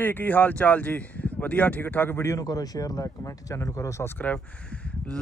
ਜੀ ਕੀ ਹਾਲ ਚਾਲ ਜੀ? ਵਧੀਆ ਠੀਕ ਠਾਕ ਵੀਡੀਓ ਨੂੰ ਕਰੋ ਸ਼ੇਅਰ ਲਾਈਕ ਕਮੈਂਟ ਚੈਨਲ ਨੂੰ ਕਰੋ ਸਬਸਕ੍ਰਾਈਬ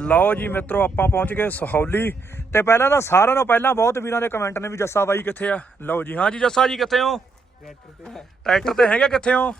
ਲਓ ਜੀ ਮਿੱਤਰੋ ਆਪਾਂ ਪਹੁੰਚ ਗਏ ਸਹੌਲੀ। ਤੇ ਪਹਿਲਾਂ ਤਾਂ ਸਾਰਿਆਂ ਨੂੰ ਪਹਿਲਾਂ ਬਹੁਤ ਵੀਰਾਂ ਦੇ ਕਮੈਂਟ ਨੇ ਵੀ ਜੱਸਾ ਬਾਈ ਕਿੱਥੇ ਆ? ਲਓ ਜੀ ਹਾਂ ਜੀ ਜੱਸਾ ਜੀ ਕਿੱਥੇ ਹੋ? ਟਰੈਕਟਰ ਤੇ ਟਰੈਕਟਰ ਤੇ ਹੈਗੇ ਕਿੱਥੇ ਹੋ?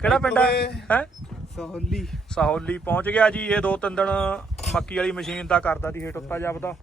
ਕਿਹੜਾ ਪਿੰਡ ਹੈ ਹੈ? ਸਹੋਲੀ। ਸਹੌਲੀ ਪਹੁੰਚ ਗਿਆ ਜੀ ਇਹ ਦੋ ਤਿੰਨ ਦਿਨ ਮੱਕੀ ਵਾਲੀ ਮਸ਼ੀਨ ਦਾ ਕਰਦਾ ਦੀ ਹੇਠ ਉੱਤਾ ਜਾਪਦਾ।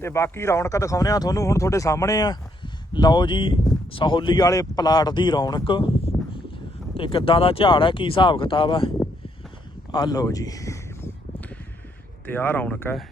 ਤੇ ਬਾਕੀ ਰੌਣਕ ਦਿਖਾਉਨੇ ਆ ਤੁਹਾਨੂੰ ਹੁਣ ਤੁਹਾਡੇ ਸਾਹਮਣੇ ਆ। ਲਓ ਜੀ ਸਹੌਲੀ ਵਾਲੇ ਪਲਾਟ ਦੀ ਰੌਣਕ। ਤੇ ਕਿੱਦਾਂ ਦਾ ਝਾੜ ਹੈ, ਕੀ ਹਿਸਾਬ ਕਿਤਾਬ ਹੈ? ਆ ਲਓ ਜੀ। ਤੇ ਆ ਰੌਣਕ ਹੈ।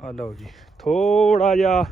ਆ ਲਓ ਜੀ। ਥੋੜਾ ਜਿਹਾ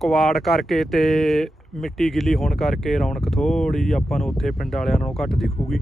ਕਵਾੜ ਕਰਕੇ ਤੇ ਮਿੱਟੀ ਗਿੱਲੀ ਹੋਣ ਕਰਕੇ ਰੌਣਕ ਥੋੜੀ ਜਿਹੀ ਆਪਾਂ ਨੂੰ ਉੱਥੇ ਪਿੰਡ ਵਾਲਿਆਂ ਨਾਲੋਂ ਘੱਟ ਦਿਖੂਗੀ।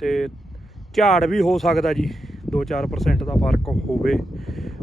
ਤੇ ਝਾੜ ਵੀ ਹੋ ਸਕਦਾ ਜੀ। 2-4% ਦਾ ਫ਼ਰਕ ਹੋਵੇ।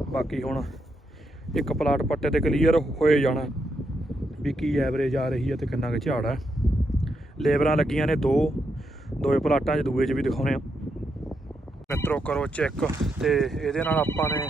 ਬਾਕੀ ਹੁਣ ਇੱਕ ਪਲਾਟ ਪੱਟੇ ਤੇ ਕਲੀਅਰ ਹੋਏ ਜਾਣਾ। ਵੀ ਕੀ ਐਵਰੇਜ ਆ ਰਹੀ ਹੈ ਤੇ ਕਿੰਨਾ ਕੁ ਝਾੜ ਹੈ। ਲੇਬਰਾਂ ਲੱਗੀਆਂ ਨੇ ਦੋ ਦੋਏ ਪਲਾਟਾਂ 'ਚ, ਦੂਏ 'ਚ ਵੀ ਦਿਖਾਉਣੇ ਆ। ਮਿੱਤਰੋ, ਕਰੋ ਚੈੱਕ ਤੇ ਇਹਦੇ ਨਾਲ ਆਪਾਂ ਨੇ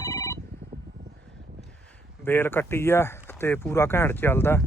ਬੇਲ ਕੱਟੀ ਆ ਤੇ ਪੂਰਾ ਘੈਂਟ ਚੱਲਦਾ।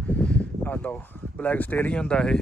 ਆ ਲਓ, ਬਲੈਕ ਸਟੇਲੀਅਨ ਦਾ ਇਹ।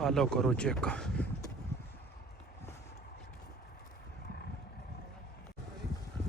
ਆ ਲਓ, ਕਰੋ ਚੈੱਕ।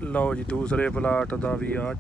ਲਓ ਜੀ, ਦੂਸਰੇ ਪਲਾਟ ਦਾ ਵੀ ਆ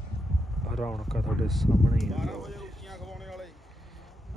ਰੌਣਕ ਆ ਤੁਹਾਡੇ ਸਾਹਮਣੇ। ਹੀ ਆ ਰੋਟੀਆਂ ਖਵਾਉਣੇ ਵਾਲੇ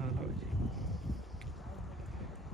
ਆ ਲਓ ਜੀ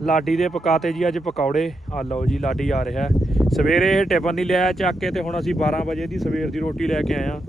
ਲਾਡੀ ਦੇ ਪਕਾਤੇ ਜੀ ਅੱਜ ਪਕੌੜੇ। ਆ ਲਓ ਜੀ ਲਾਡੀ ਆ ਰਿਹਾ। ਸਵੇਰੇ ਇਹ ਟਿਫਨ ਨਹੀਂ ਲਿਆ ਚੱਕ ਕੇ ਤੇ ਹੁਣ ਅਸੀਂ 12 ਵਜੇ ਦੀ ਸਵੇਰ ਦੀ ਰੋਟੀ ਲੈ ਕੇ ਆਏ ਆ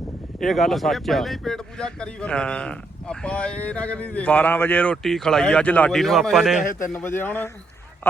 ਇਹ ਗੱਲ ਸੱਚ ਆ। ਪਹਿਲੇ ਹੀ ਪੇਟ ਪੂਜਾ ਕਰੀ ਫਿਰਦੇ ਹਾਂ। ਜੀ ਆਪਾਂ ਇਹ ਨਾ ਕਦੀ ਦੇਖ 12 ਵਜੇ ਰੋਟੀ ਖਲਾਈ ਅੱਜ ਲਾਡੀ ਨੂੰ ਆਪਾਂ ਨੇ। ਚਾਹੇ 3 ਵਜੇ ਆਉਣ।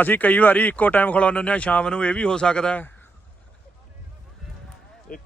ਅਸੀਂ ਕਈ ਵਾਰੀ ਇੱਕੋ ਟਾਈਮ ਖਲਾਉਂਦੇ ਹੁੰਦੇ ਆ ਸ਼ਾਮ ਨੂੰ ਇਹ ਵੀ ਹੋ ਸਕਦਾ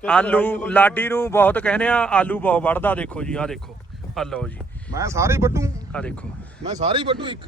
ਆਲੂ ਲਾਡੀ ਨੂੰ ਬਹੁਤ ਕਹਿੰਦੇ ਆ ਆਲੂ ਬਹੁਤ ਵੜਦਾ ਦੇਖੋ ਜੀ ਆਹ ਦੇਖੋ। ਆ ਲਓ ਜੀ। ਮੈਂ ਸਾਰੇ ਵੱਢੂ। ਆ ਦੇਖੋ। ਮੈਂ ਸਾਰੇ ਵੱਢੂ ਇੱਕ।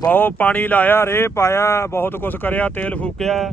ਬਹੁਤ ਪਾਣੀ ਲਾਇਆ ਰੇ ਪਾਇਆ ਬਹੁਤ ਕੁਝ ਕਰਿਆ ਤੇਲ ਫੂਕਿਆ।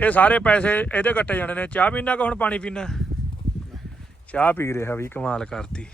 ਇਹ ਸਾਰੇ ਪੈਸੇ ਇਹਦੇ ਕੱਟੇ ਜਾਣੇ ਨੇ। ਚਾਹ ਪੀਣਾ ਕਿ ਹੁਣ ਪਾਣੀ ਪੀਣਾ ਚਾਹ ਪੀ ਰਿਹਾ ਵੀ ਕਮਾਲ ਕਰਤੀ।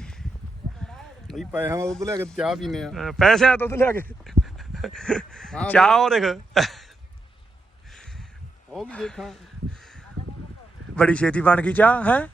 ਬਈ ਪੈਸਿਆਂ ਦਾ ਦੁੱਧ ਲਿਆ ਕੇ ਚਾਹ ਪੀਨੇ ਆ। ਅਹ ਪੈਸਿਆਂ ਤੋਂ ਲਿਆ ਕੇ। ਚਾਹ ਉਹ ਦੇਖ। ਉਹ ਵੀ ਦੇਖਾਂ। ਬੜੀ ਛੇਤੀ ਬਣ ਗਈ ਚਾਹ ਹੈ?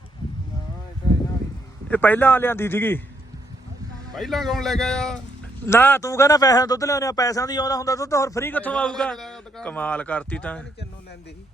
ਇਹ ਪਹਿਲਾਂ ਲਿਆਂਦੀ ਸੀਗੀ। ਪਹਿਲਾਂ ਕੌਣ ਲੈ ਕੇ ਆਇਆ? ਨਾ ਤੂੰ ਕਹਿੰਦਾ ਪੈਸਿਆਂ ਦਾ ਦੁੱਧ ਲਿਆਉਂਦੇ ਆ ਪੈਸਿਆਂ ਦੀ ਆਉਂਦਾ ਹੁੰਦਾ ਦੁੱਧ ਹੋਰ ਫ੍ਰੀ ਕਿੱਥੋਂ ਆਊਗਾ ਕਮਾਲ ਕਰਤੀ ਤਾਂ ਚੰਨੋ ਲੈਂਦੇ ਸੀ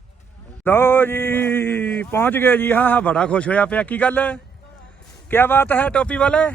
ਲਓ ਜੀ ਪਹੁੰਚ ਗਏ ਜੀ ਹਾਂ ਹਾਂ ਬੜਾ ਖੁਸ਼ ਹੋਇਆ ਪਿਆ ਕੀ ਗੱਲ ਕੀ ਬਾਤ ਹੈ ਟੋਪੀ ਵਾਲੇ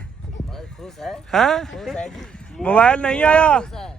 खुश है हैं खुश है जी मोबाइल नहीं आया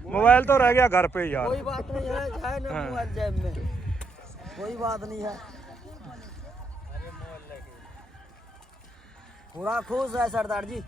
मोबाइल तो रह गया घर पे यार कोई बात नहीं है है ना हाँ। मोबाइल जेब में कोई बात नहीं है पूरा खुश है सरदार जी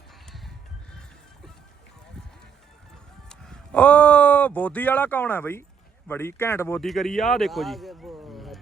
ਉਹ ਬੋਦੀ ਵਾਲਾ ਕੌਣ ਹੈ ਬਈ? ਬੜੀ ਘੈਂਟ ਬੋਦੀ ਕਰੀ ਆ ਦੇਖੋ ਜੀ।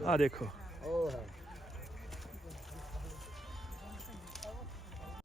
ਆ ਦੇਖੋ।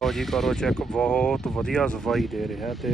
ਲੋ ਜੀ, ਕਰੋ ਚੈੱਕ ਬਹੁਤ ਵਧੀਆ ਸਫ਼ਾਈ ਦੇ ਰਿਹਾ ਤੇ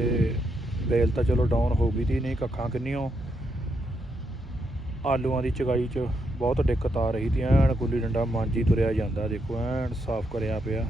ਬੇਲ ਤਾਂ ਚਲੋ ਡਾਊਨ ਹੋ ਗਈ ਦੀ ਨਹੀਂ, ਕੱਖਾਂ ਕਿੰਨੀਆਂ। ਆਲੂਆਂ ਦੀ ਚਗਾਈ 'ਚ ਬਹੁਤ ਦਿੱਕਤ ਆ ਰਹੀ ਤੀ ਐਨ ਗੁੱਲੀ ਡੰਡਾ ਮਾਂਜੀ ਤੁਰਿਆ ਜਾਂਦਾ, ਦੇਖੋ ਐਨ ਸਾਫ਼ ਕਰਿਆ ਪਿਆ।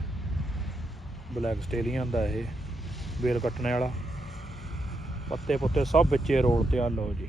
ਬਲੈਕ ਸਟੇਲੀਅਨ ਦਾ ਇਹ, ਬੇਲ ਕੱਟਣੇ ਵਾਲਾ। ਪੱਤੇ ਪੁੱਤੇ ਸਭ ਵਿੱਚੇ ਰੋਲ ਤੇ ਆ, ਲਓ ਜੀ।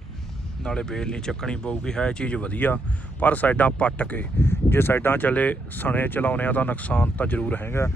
ਨਾਲੇ ਬੇਲ ਨਹੀਂ ਚੱਕਣੀ ਪਊਗੀ, ਹੈ ਚੀਜ਼ ਵਧੀਆ, ਪਰ ਸਾਈਡਾਂ ਪੱਟ ਕੇ, ਜੇ ਸਾਈਡਾਂ ਚਲੇ, ਸਣੇ ਚਲਾਉਣੇ ਆ ਤਾਂ ਨੁਕਸਾਨ ਤਾਂ ਜ਼ਰੂਰ ਹੈਗਾ।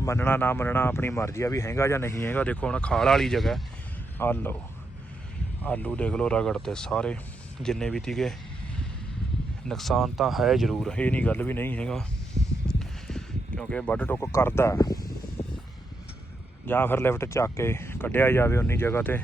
ਮੰਨਣਾ ਨਾ ਮੰਨਣਾ, ਆਪਣੀ ਮਰਜ਼ੀ ਆ ਵੀ ਹੈਗਾ ਜਾਂ ਨਹੀਂ ਹੈਗਾ। ਦੇਖੋ ਹੁਣ ਖਾਲ ਵਾਲੀ ਜਗ੍ਹਾ ਆ ਲਓ, ਆਲੂ ਦੇਖ ਲਓ ਰਗੜ ਤੇ ਸਾਰੇ, ਜਿੰਨੇ ਵੀ ਤੀਗੇ, ਨੁਕਸਾਨ ਤਾਂ ਹੈ ਜ਼ਰੂਰ, ਇਹ ਨਹੀਂ ਗੱਲ ਵੀ ਨਹੀਂ ਹੈਗਾ, ਕਿਉਂਕਿ ਵੱਢ ਟੁੱਕ ਕਰਦਾ। ਜਾਂ ਫਿਰ ਲਿਫਟ ਚੱਕ ਕੇ ਕੱਢਿਆ ਜਾਵੇ ਉਨੀ ਜਗ੍ਹਾ ਤੇ।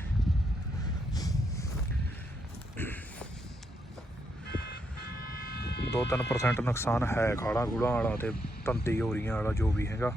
ਦੋ ਤਿੰਨ ਪਰਸੈਂਟ ਨੁਕਸਾਨ ਹੈ ਖਾਲਾਂ ਖੂਲਾਂ ਵਾਲਾ ਤੇ ਤੰਦੀ ਹੋਰੀਆਂ ਵਾਲਾ ਜੋ ਵੀ ਹੈਗਾ।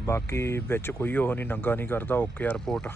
ਬਾਕੀ ਵਿੱਚ ਕੋਈ ਉਹ ਨਹੀਂ, ਨੰਗਾ ਨਹੀਂ ਕਰਦਾ, ਓਕੇ 에ਅਰਪੋਰਟ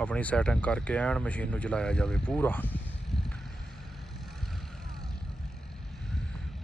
ਆਪਣੀ ਸੈਟਿੰਗ ਕਰਕੇ ਐਨ ਮਸ਼ੀਨ ਨੂੰ ਚਲਾਇਆ ਜਾਵੇ ਪੂਰਾ।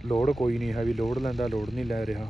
ਲੋਡ ਕੋਈ ਨਹੀਂ ਹੈ ਵੀ ਲੋਡ ਲੈਂਦਾ ਲੋਡ ਨਹੀਂ ਲੈ ਰਿਹਾ।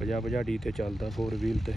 50 50 ਡੀ ਤੇ ਚੱਲਦਾ 4 ਵੀਲ ਤੇ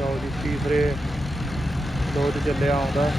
ਲਓ ਜੀ ਤੀਸਰੇ ਦੋ ਚੱਲਿਆ ਆਉਂਦਾ।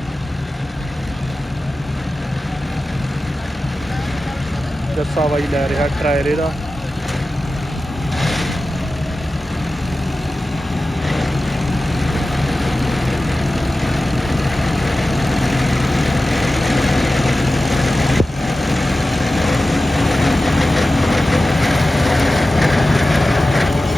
ਜੱਸਾ ਬਾਈ ਲੈ ਰਿਹਾ ਟਰਾਇਰ ਇਹਦਾ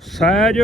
ਸਹਿਜ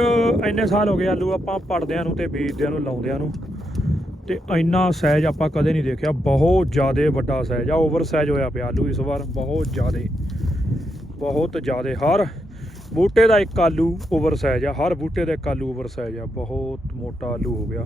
ਇੰਨੇ ਸਾਲ ਹੋ ਗਏ ਆਲੂ ਆਪਾਂ ਪੜਦਿਆਂ ਨੂੰ ਤੇ ਬੀਜਦਿਆਂ ਨੂੰ, ਲਾਉਂਦਿਆਂ ਨੂੰ। ਤੇ ਇੰਨਾ ਸਹਿਜ ਆਪਾਂ ਕਦੇ ਨਹੀਂ ਦੇਖਿਆ। ਬਹੁਤ ਜ਼ਿਆਦਾ ਵੱਡਾ ਸਹਿਜ ਆ ਓਵਰ ਸਹਿਜ ਹੋਇਆ ਪਿਆ ਆਲੂ ਇਸ ਵਾਰ। ਬਹੁਤ ਜ਼ਿਆਦਾ ਬਹੁਤ ਜ਼ਿਆਦਾ। ਹਰ ਬੂਟੇ ਦਾ ਇੱਕ ਆਲੂ ਓਵਰ ਸਾਈਜ਼ ਆ, ਹਰ ਬੂਟੇ ਦਾ ਇੱਕ ਆਲੂ ਓਵਰ ਸਾਈਜ਼ ਆ। ਬਹੁਤ ਮੋਟਾ ਆਲੂ ਹੋ ਗਿਆ।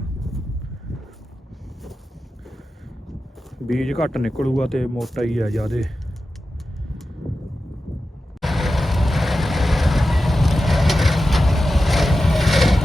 ਬੀਜ ਘੱਟ ਨਿਕਲੂਗਾ ਤੇ ਮੋਟਾ ਹੀ ਆ ਜਿਆਦੇ।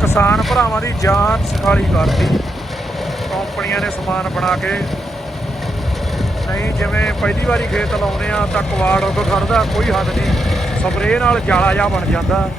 ਕਿਸਾਨ ਭਰਾਵਾਂ ਦੀ ਜਾਨ ਸੁਖਾਲੀ ਕਰਤੀ। ਕੰਪਨੀਆਂ ਨੇ ਸਮਾਨ ਬਣਾ ਕੇ। ਨਹੀਂ, ਜਿਵੇਂ ਪਹਿਲੀ ਵਾਰੀ ਖੇਤ ਲਾਉਂਦੇ ਆ ਤਾਂ ਕਵਾੜ ਉਦੋਂ ਖੜਦਾ, ਕੋਈ ਹੱਦ ਨਹੀਂ। ਸਪਰੇਅ ਨਾਲ ਜਾਲਾ ਜਾ ਬਣ ਜਾਂਦਾ।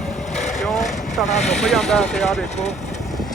ਕਿਉਂ? ਤਣਾ ਸੁੱਕ ਜਾਂਦਾ ਤੇ ਆ ਦੇਖੋ,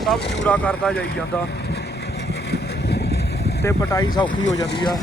ਸਭ ਚੂੜਾ ਕਰਦਾ ਜਾਈ ਜਾਂਦਾ। ਤੇ ਪਟਾਈ ਸੌਖੀ ਹੋ ਜਾਂਦੀ ਆ।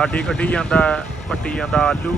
ਲਾਡੀ ਕੱਢੀ ਜਾਂਦਾ ਪੱਟੀ ਜਾਂਦਾ ਆਲੂ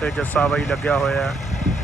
ਤੇ ਜੱਸਾ ਬਾਈ ਲੱਗਿਆ ਹੋਇਆ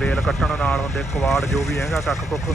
ਬੇਲ ਕੱਟਣ ਨਾਲ ਹੁੰਦੇ ਕਵਾੜ ਜੋ ਵੀ ਹੈਗਾ ਕੱਖ ਕੁੱਖ।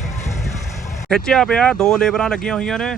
ਖਿੱਚਿਆ ਪਿਆ, ਦੋ ਲੇਬਰਾਂ ਲੱਗੀਆਂ ਹੋਈਆਂ ਨੇ।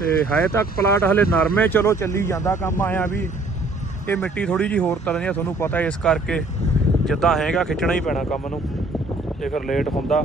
ਤੇ ਹਾਏ ਤੱਕ ਪਲਾਟ ਹਲੇ ਨਰਮੇ, ਚਲੋ ਚੱਲੀ ਜਾਂਦਾ ਕੰਮ ਆਇਆ ਵੀ। ਇਹ ਮਿੱਟੀ ਥੋੜੀ ਜੀ ਹੋਰ ਤਰ੍ਹਾਂ ਦੀ ਆ, ਤੁਹਾਨੂੰ ਪਤਾ ਇਸ ਕਰਕੇ ਜਿੱਦਾਂ ਹੈਗਾ ਖਿੱਚਣਾ ਹੀ ਪੈਣਾ ਕੰਮ ਨੂੰ ਤੇ ਫਿਰ ਲੇਟ ਹੁੰਦਾ।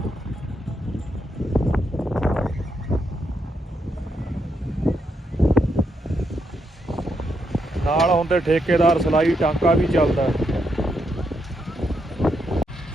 ਨਾਲ ਹੁੰਦੇ ਠੇਕੇਦਾਰ ਸਲਾਈ ਟਾਂਕਾ ਵੀ ਚੱਲਦਾ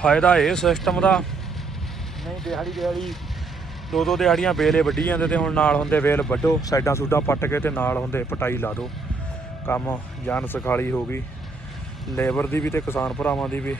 ਫਾਇਦਾ ਇਹ ਸਿਸਟਮ ਦਾ, ਨਹੀਂ ਦਿਹਾੜੀ ਦਿਹਾੜੀ ਦੋ ਦੋ ਦਿਹਾੜੀਆਂ ਵੇਲੇ ਵੱਢੀ ਜਾਂਦੇ ਤੇ ਹੁਣ ਨਾਲ ਹੁੰਦੇ ਵੇਲ ਵੱਢੋ, ਸਾਈਡਾਂ ਸੂਡਾਂ ਪੱਟ ਕੇ ਤੇ ਨਾਲ ਹੁੰਦੇ ਪਟਾਈ ਲਾ ਦਿਓ ਕੰਮ ਜਾਨ ਸਖਾਲੀ ਹੋ ਗਈ। ਲੇਬਰ ਦੀ ਵੀ ਤੇ ਕਿਸਾਨ ਭਰਾਵਾਂ ਦੀ ਵੀ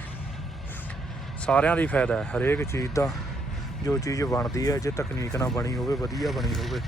ਸਾਰਿਆਂ ਦੀ ਫਾਇਦਾ ਹੈ, ਹਰੇਕ ਚੀਜ਼ ਦਾ, ਜੋ ਚੀਜ਼ ਬਣਦੀ ਹੈ, ਜੇ ਤਕਨੀਕ ਨਾਲ ਬਣੀ ਹੋਵੇ, ਵਧੀਆ ਬਣੀ ਹੋਵੇ।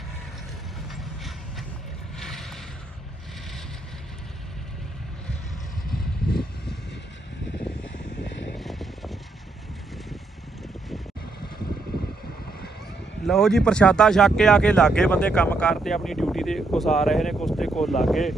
ਲਓ ਜੀ, ਪ੍ਰਸ਼ਾਦਾ ਛੱਕ ਕੇ ਆ ਕੇ ਲਾਗੇ ਬੰਦੇ ਕੰਮ ਕਰਦੇ ਆਪਣੀ ਡਿਊਟੀ ਤੇ ਕੁਛ ਆ ਰਹੇ ਨੇ ਕੁਛ ਤੇ ਕੋਲ ਲਾਗੇ।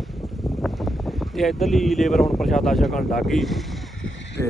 ਤੇ ਇਧਰਲੀ ਲੇਬਰ ਹੁਣ ਪ੍ਰਸ਼ਾਦਾ ਛਕਣ ਲੱਗੀ ਤੇ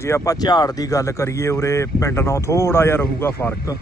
ਜੇ ਆਪਾਂ ਝਾੜ ਦੀ ਗੱਲ ਕਰੀਏ ਉਰੇ, ਪਿੰਡ ਨਾਲੋਂ ਥੋੜਾ ਜਿਹਾ ਰਹੂਗਾ ਫ਼ਰਕ।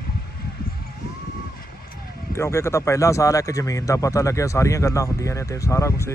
ਕਿਉਂਕਿ ਇੱਕ ਤਾਂ ਪਹਿਲਾ ਸਾਲ ਹੈ ਇੱਕ ਜ਼ਮੀਨ ਦਾ ਪਤਾ ਲੱਗਿਆ, ਸਾਰੀਆਂ ਗੱਲਾਂ ਹੁੰਦੀਆਂ ਨੇ ਤੇ ਸਾਰਾ ਕੁਝ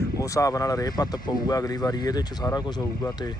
ਉਸ ਹਿਸਾਬ ਨਾਲ ਰੇਹ ਪੱਤ ਪਊਗਾ ਅਗਲੀ ਵਾਰੀ, ਇਹਦੇ ਚ ਸਾਰਾ ਕੁਝ ਹੋਊਗਾ ਤੇ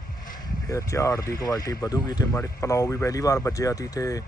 ਫਿਰ ਝਾੜ ਦੀ ਕੁਆਲਿਟੀ ਵਧੂਗੀ ਤੇ ਮਾੜੀ ਪਲਾਉ ਵੀ ਪਹਿਲੀ ਵਾਰ ਵੱਜਿਆ ਸੀ ਤੇ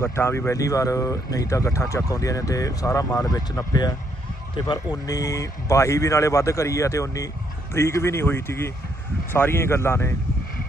ਗੱਠਾਂ ਵੀ ਪਹਿਲੀ ਵਾਰ, ਨਹੀਂ ਤਾਂ ਗੱਠਾਂ ਚੱਕ ਆਉਂਦੀਆਂ ਨੇ ਤੇ ਸਾਰਾ ਮਾਲ ਵਿੱਚ ਨੱਪਿਆ। ਤੇ ਪਰ ਉਨੀ ਬਾਹੀ ਵੀ ਨਾਲੇ ਵੱਧ ਕਰੀ ਆ ਤੇ ਉਨੀ ਬਰੀਕ ਵੀ ਨਹੀਂ ਹੋਈ ਸੀਗੀ, ਸਾਰੀਆਂ ਗੱਲਾਂ ਨੇ।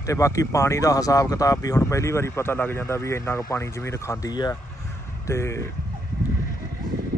ਤੇ ਬਾਕੀ ਪਾਣੀ ਦਾ ਹਿਸਾਬ ਕਿਤਾਬ ਵੀ ਹੁਣ ਪਹਿਲੀ ਵਾਰੀ ਪਤਾ ਲੱਗ ਜਾਂਦਾ ਵੀ ਇੰਨਾ ਕੁ ਪਾਣੀ ਜ਼ਮੀਨ ਖਾਂਦੀ ਆ ਤੇ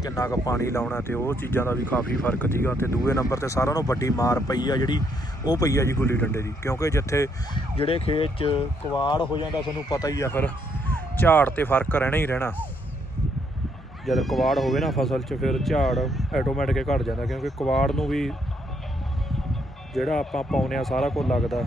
ਕਿੰਨਾ ਕੁ ਪਾਣੀ ਲਾਉਣਾ ਤੇ ਉਹ ਚੀਜ਼ਾਂ ਦਾ ਵੀ ਕਾਫੀ ਫ਼ਰਕ ਸੀਗਾ ਤੇ ਦੂਏ ਨੰਬਰ ਤੇ ਸਾਰਿਆਂ ਨਾਲੋਂ ਵੱਡੀ ਮਾਰ ਪਈ ਆ ਜਿਹੜੀ, ਉਹ ਪਈ ਆ ਜੀ ਗੁੱਲੀ ਡੰਡੇ ਦੀ। ਕਿਉਂਕਿ ਜਿੱਥੇ ਜਿਹੜੇ ਖੇਤ 'ਚ ਕਵਾੜ ਹੋ ਜਾਂਦਾ ਤੁਹਾਨੂੰ ਪਤਾ ਹੀ ਆ ਫਿਰ, ਝਾੜ ਤੇ ਫ਼ਰਕ ਰਹਿਣਾ ਹੀ ਰਹਿਣਾ। ਜਦ ਕਵਾੜ ਹੋਵੇ ਨਾ ਫਸਲ 'ਚ ਫਿਰ ਝਾੜ ਆਟੋਮੈਟਿਕ ਘਟ ਜਾਂਦਾ ਕਿਉਂਕਿ ਕਵਾੜ ਨੂੰ ਵੀ ਜਿਹੜਾ ਆਪਾਂ ਪਾਉਨੇ ਆ ਸਾਰਾ ਕੁਝ ਲੱਗਦਾ।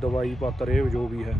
ਦਵਾਈ ਪੱਤਰ ਇਹ ਜੋ ਵੀ ਹੈ।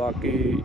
ਬਾਕੀ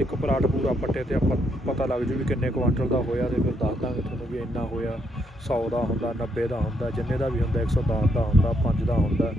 ਇੱਕ ਪਲਾਟ ਪੂਰਾ ਪੱਟੇ ਤੇ ਆਪਾਂ ਪਤਾ ਲੱਗ ਜੂ ਵੀ ਕਿੰਨੇ ਕੁਆਂਟਲ ਦਾ ਹੋਇਆ ਤੇ ਫਿਰ ਦੱਸ ਦਾਂਗੇ ਤੁਹਾਨੂੰ ਵੀ ਇੰਨਾ ਹੋਇਆ। 100 ਦਾ ਹੁੰਦਾ 90 ਦਾ ਹੁੰਦਾ, ਜਿੰਨੇ ਦਾ ਵੀ ਹੁੰਦਾ 110 ਦਾ ਹੁੰਦਾ 5 ਦਾ ਹੁੰਦਾ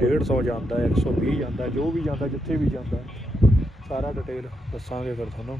150 ਜਾਂਦਾ 120 ਜਾਂਦਾ, ਜੋ ਵੀ ਜਾਂਦਾ, ਜਿੱਥੇ ਵੀ ਜਾਂਦਾ। ਸਾਰਾ ਡਿਟੇਲ ਦੱਸਾਂਗੇ ਫਿਰ ਤੁਹਾਨੂੰ।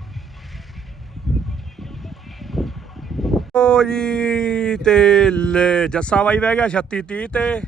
ਓ ਜੀ, ਤੇ ਲ- ਜੱਸਾ ਬਾਈ ਬਹਿ ਗਿਆ 36 30 ਤੇ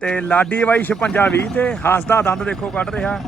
ਤੇ ਲਾਡੀ ਬਾਈ 56 20 ਤੇ, ਹੱਸਦਾ ਦੰਦ ਦੇਖੋ ਕੱਢ ਰਿਹਾ।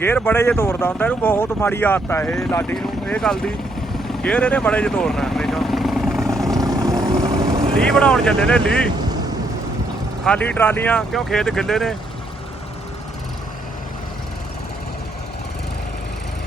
ਗੇਅਰ ਬੜੇ ਜੇ ਤੋੜਦਾ ਹੁੰਦਾ, ਇਹਨੂੰ ਬਹੁਤ ਮਾੜੀ ਆਦਤ ਆ ਇਹ ਲਾਡੀ ਨੂੰ, ਇਹ ਗੱਲ ਦੀ। ਗੇਅਰ ਇਹਨੇ ਬੜੇ ਜੇ ਤੋੜਨਾ ਹਮੇਸ਼ਾ। ਲੀ ਬਣਾਉਣ ਚੱਲੇ ਨੇ, ਲੀ। ਖਾਲੀ ਟਰਾਲੀਆਂ, ਕਿਉਂ ਖੇਤ ਗਿੱਲੇ ਨੇ?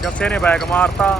ਜੱਸੇ ਨੇ ਬੈਗ ਮਾਰਤਾ।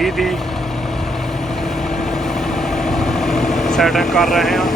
ਦੀ ਦੀ ਸੈਟਿੰਗ ਕਰ ਰਹੇ ਹਾਂ।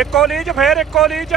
ਇੱਕੋ ਲੀਚ ਫੇਰ ਇੱਕੋ ਲੀਚ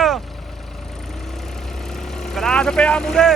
ਗਲਾਸ ਪਿਆ ਮੂਰੇ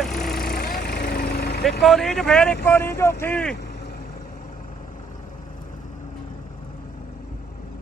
ਇੱਕੋ ਲੀਜ ਫੇਰ ਇੱਕੋ ਲੀਜ ਉੱਥੀ।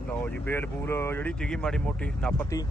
ਲਓ ਜੀ, ਬੇਲ ਬੂਲ ਜਿਹੜੀ ਸੀਗੀ ਮਾੜੀ ਮੋਟੀ, ਨੱਪਤੀ।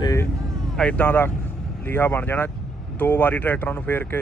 ਤੇ ਐਦਾਂ ਦਾ ਲੀਹਾ ਬਣ ਜਾਣਾ। ਦੋ ਵਾਰੀ ਟਰੈਕਟਰਾਂ ਨੂੰ ਫੇਰ ਕੇ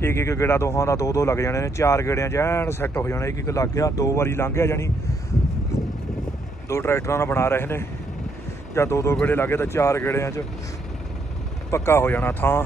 ਇੱਕ ਇੱਕ ਗੇੜਾ ਦੋਹਾਂ ਦਾ ਦੋ ਦੋ ਲੱਗ ਜਾਣੇ ਨੇ। ਚਾਰ ਗੇੜਿਆਂ 'ਚ ਐਨ ਸੈੱਟ ਹੋ ਜਾਣਾ, ਇੱਕ ਇੱਕ ਲੱਗ ਗਿਆ, ਦੋ ਵਾਰੀ ਲੰਘ ਗਿਆ ਜਾਣੀ। ਦੋ ਟਰੈਕਟਰਾਂ ਨਾਲ ਬਣਾ ਰਹੇ ਨੇ। ਜਾਂ ਦੋ ਦੋ ਗੇੜੇ ਲੱਗੇ ਤਾਂ ਚਾਰ ਗੇੜਿਆਂ 'ਚ ਪੱਕਾ ਹੋ ਜਾਣਾ ਥਾਂ।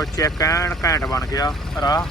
ਕਰੋ ਚੈੱਕ ਐਨ ਘੈਂਟ ਬਣ ਗਿਆ ਰਾਹ।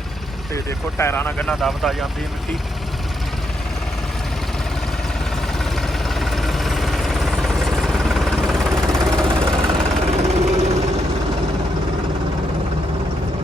ਤੇ ਦੇਖੋ ਟਾਇਰਾਂ ਨਾਲ ਗੱਲਾਂ ਦਬਦਾ ਜਾਂਦੀ ਮਿੱਟੀ।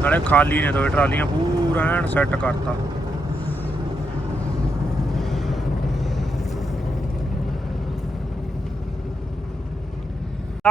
ਨਾਲੇ ਖਾਲੀ ਨੇ ਦੋਏ ਟਰਾਲੀਆਂ, ਪੂਰਾ ਐਨ ਸੈੱਟ ਕਰਤਾ।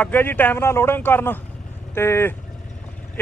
ਅੱਗੇ ਜੀ ਟਾਈਮ ਨਾਲ ਲੋਡਿੰਗ ਕਰਨ ਤੇ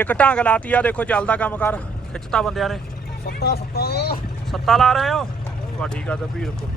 ਇੱਕ ਢੰਗ ਲਾਤੀ ਆ ਦੇਖੋ ਚੱਲਦਾ ਕੰਮ ਕਰ। ਖਿੱਚਤਾ ਬੰਦਿਆਂ ਨੇ। ਸੱਤਾ ਸੱਤਾ। ਸੱਤਾ ਲਾ ਰਹੇ ਹੋ? ਵਾ ਠੀਕ ਆ ਤਾਂ ਵੀ ਰੱਖੋ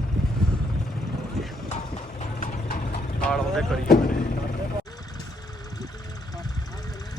ਨਾਲ ਉਹਦੇ ਕਰੀ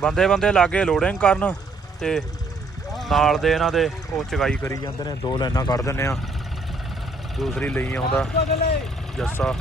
ਬੰਦੇ ਬੰਦੇ ਲਾਗੇ ਲੋਡਿੰਗ ਕਰਨ ਤੇ ਨਾਲ ਦੇ ਇਹਨਾਂ ਦੇ ਉਹ ਚਗਾਈ ਕਰੀ ਜਾਂਦੇ ਨੇ ਦੋ ਲਾਈਨਾਂ ਕੱਢ ਦਿੰਨੇ ਆ। ਦੂਸਰੀ ਲਈ ਆਉਂਦਾ ਜੱਸਾ।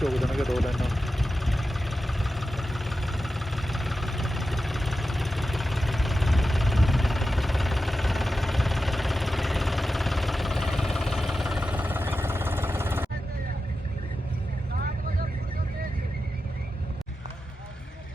ਚੁੱਕ ਦੇਣਗੇ ਦੋ ਲਾਈਨਾਂ।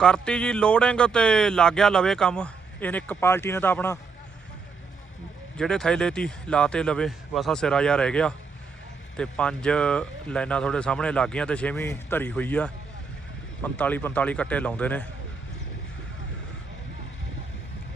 ਕਰਤੀ ਜੀ ਲੋਡਿੰਗ ਤੇ ਲੱਗ ਗਿਆ ਲਵੇ ਕੰਮ। ਇਹਨੇ ਇੱਕ ਪਾਰਟੀ ਨੇ ਤਾਂ ਆਪਣਾ ਜਿਹੜੇ ਥੈਲੇ ਤੀ ਲਾਤੇ ਲਵੇ, ਬਸ ਆ ਸਿਰਾ ਜਿਹਾ ਰਹਿ ਗਿਆ। ਤੇ ਪੰਜ ਲਾਈਨਾਂ ਤੁਹਾਡੇ ਸਾਹਮਣੇ ਲੱਗ ਗਈਆਂ ਤੇ ਛੇਵੀਂ ਧਰੀ ਹੋਈ ਆ। 45 45 ਕੱਟੇ ਲਾਉਂਦੇ ਨੇ।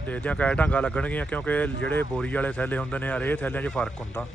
ਦੇਖਦੇ ਆ ਕਿਹ ਢਾਂਗਾ ਲੱਗਣਗੀਆਂ, ਕਿਉਂਕਿ ਜਿਹੜੇ ਬੋਰੀ ਵਾਲੇ ਥੈਲੇ ਹੁੰਦੇ ਨੇ, ਯਾਰ ਥੈਲਿਆਂ 'ਚ ਫ਼ਰਕ ਹੁੰਦਾ।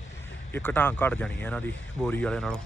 ਇੱਕ ਢਾਂਗ ਘਟ ਜਾਣੀ ਹੈ ਇਹਨਾਂ ਦੀ ਬੋਰੀ ਵਾਲੇ ਨਾਲੋਂ।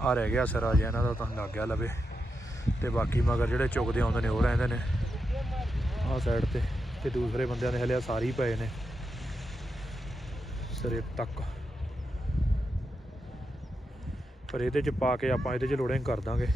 ਆ ਰਹਿ ਗਿਆ ਸਿਰਾ ਜਿਹਾ ਇਹਨਾਂ ਦਾ ਤਾਂ ਲੱਗ ਗਿਆ ਲਵੇ। ਤੇ ਬਾਕੀ ਮਗਰ ਜਿਹੜੇ ਚੁੱਕਦੇ ਆਉਂਦੇ ਨੇ ਉਹ ਰਹਿੰਦੇ ਨੇ। ਆਹ ਸਾਈਡ ਤੇ ਤੇ ਦੂਸਰੇ ਬੰਦਿਆਂ ਦੇ ਹਲੇ ਸਾਰੇ ਹੀ ਪਏ ਨੇ। ਸਿਰੇ ਤੱਕ। ਪਰ ਇਹਦੇ ਚ ਪਾ ਕੇ ਆਪਾਂ ਇਹਦੇ ਚ ਲੋਡਿੰਗ ਕਰ ਦਾਂਗੇ।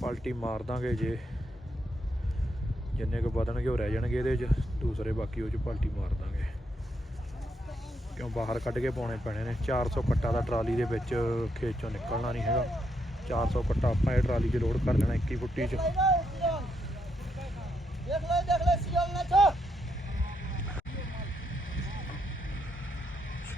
ਪਲਟੀ ਮਾਰ ਦਾਂਗੇ ਜੇ। ਜਿੰਨੇ ਕੁ ਵਧਣਗੇ ਉਹ ਰਹਿ ਜਾਣਗੇ ਇਹਦੇ ਚ। ਦੂਸਰੇ ਬਾਕੀ ਉਹ ਚ ਪਲਟੀ ਮਾਰ ਦਾਂਗੇ। ਕਿਉਂ ਬਾਹਰ ਕੱਢ ਕੇ ਪਾਉਣੇ ਪੈਣੇ ਨੇ? 400 ਕੱਟਾ ਦਾ ਟਰਾਲੀ ਦੇ ਵਿੱਚ ਖੇਤ ਚੋਂ ਨਿਕਲਣਾ ਨਹੀਂ ਹੈਗਾ। 400 ਕੱਟਾ ਆਪਾਂ ਇਹ ਟਰਾਲੀ 'ਚ ਲੋਡ ਕਰ ਲੈਣਾ 21 ਫੁੱਟੀ 'ਚ। ਦੇਖ ਲੈ ਦੇਖ ਲੈ ਸੀਲ ਨਾ ਚਾ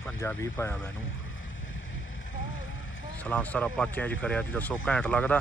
ਪੰਜਾਬੀ ਪਾਇਆ ਵਾ ਸਲਾਂਸਰ ਆਪਾਂ ਚੇਂਜ ਕਰਿਆ, ਜੀ ਦੱਸੋ ਘੈਂਟ ਲੱਗਦਾ?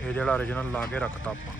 ਇਹ ਜਿਹੜਾ origignal ਲਾ ਕੇ ਰੱਖਤਾ ਆਪਾਂ।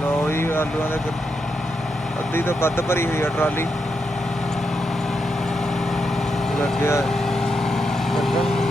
ਲੋ ਜੀ, ਆਲੂਆਂ ਦੇ ਅੱਧੀ ਤੋਂ ਵੱਧ ਭਰੀ ਹੋਈ ਆ ਟਰਾਲੀ। ਲੱਗਿਆ ਲੱਗਣ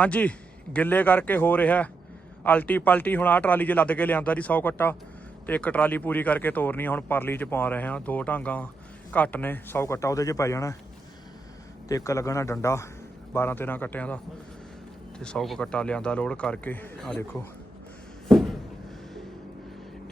ਹਾਂਜੀ, ਗਿੱਲੇ ਕਰਕੇ ਹੋ ਰਿਹਾ ਅਲਟੀ ਪਲਟੀ ਹੁਣ ਆ ਟਰਾਲੀ 'ਚ ਲੱਦ ਕੇ ਲਿਆਂਦਾ ਜੀ 100 ਕੱਟਾ। ਤੇ ਇੱਕ ਟਰਾਲੀ ਪੂਰੀ ਕਰਕੇ ਤੋਰਨੀ ਹੁਣ ਪਰਲੀ 'ਚ ਪਾ ਰਹੇ ਹਾਂ ਦੋ ਢਾਂਗਾ ਘੱਟ ਨੇ 100 ਕੱਟਾ ਉਹਦੇ 'ਚ ਪੈ ਜਾਣਾ ਤੇ ਇੱਕ ਲੱਗਣਾ ਡੰਡਾ 12 13 ਕੱਟਿਆਂ ਦਾ। ਤੇ 100 ਕੁ ਕੱਟਾ ਲਿਆਂਦਾ ਲੋਡ ਕਰਕੇ ਆ ਦੇਖੋ।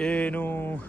ਇਹਨੂੰ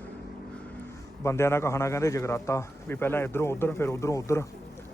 ਬੰਦਿਆਂ ਦਾ ਕਹਾਣਾ ਕਹਿੰਦੇ ਜਗਰਾਤਾ, ਵੀ ਪਹਿਲਾਂ ਇਧਰੋਂ ਉਧਰ, ਫਿਰ ਉਧਰੋਂ ਉਧਰ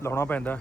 ਲਾਉਣਾ ਪੈਂਦਾ।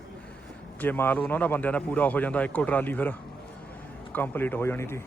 ਜੇ ਮਾਲ ਉਹਨਾਂ ਦਾ ਬੰਦਿਆਂ ਦਾ ਪੂਰਾ ਹੋ ਜਾਂਦਾ, ਇੱਕੋ ਟਰਾਲੀ ਫਿਰ। ਕੰਪਲੀਟ ਹੋ ਜਾਣੀ ਸੀ।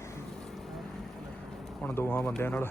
ਹੁਣ ਦੋਹਾਂ ਬੰਦਿਆਂ ਨਾਲ।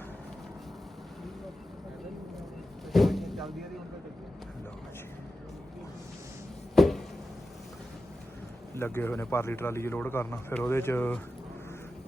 ਲੱਗੇ ਹੋਏ ਨੇ ਪਰਲੀ ਟਰਾਲੀ 'ਚ ਲੋਡ ਕਰਨ। ਫਿਰ ਉਹਦੇ 'ਚ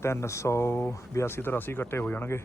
382 83 ਕੱਟੇ ਹੋ ਜਾਣਗੇ।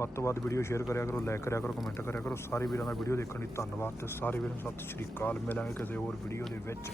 ਵੱਧ ਤੋਂ ਵੱਧ ਵੀਡੀਓ ਸ਼ੇਅਰ ਕਰਿਆ ਕਰੋ ਲਾਈਕ ਕਰਿਆ ਕਰੋ ਕਮੈਂਟ ਕਰਿਆ ਕਰੋ। ਸਾਰੇ ਵੀਰਾਂ ਦਾ ਵੀਡੀਓ ਦੇਖਣ ਲਈ ਧੰਨਵਾਦ ਤੇ ਸਾਰੇ ਵੀਰਾਂ ਨੂੰ ਸਤਿ ਸ਼੍ਰੀ ਅਕਾਲ। ਮਿਲਾਂਗੇ ਕਿਸੇ ਹੋਰ ਵੀਡੀਓ ਦੇ ਵਿੱਚ।